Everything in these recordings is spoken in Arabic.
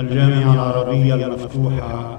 الجامعة العربية المفتوحة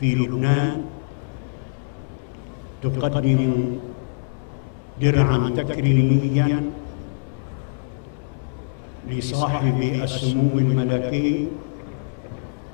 في لبنان تقدم درعا تكريميا لصاحب السمو الملكي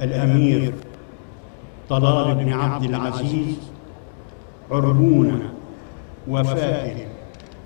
الأمير طلال بن عبد العزيز عربون وفاء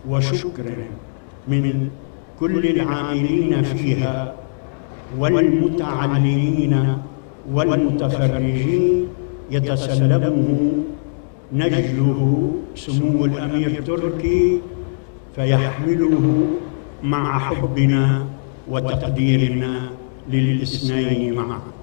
وشكر من كل العاملين فيها والمتعلمين والمتفرجين يتسلمه نجله سمو الأمير تركي فيحمله مع حبنا وتقديرنا للإثنين معا.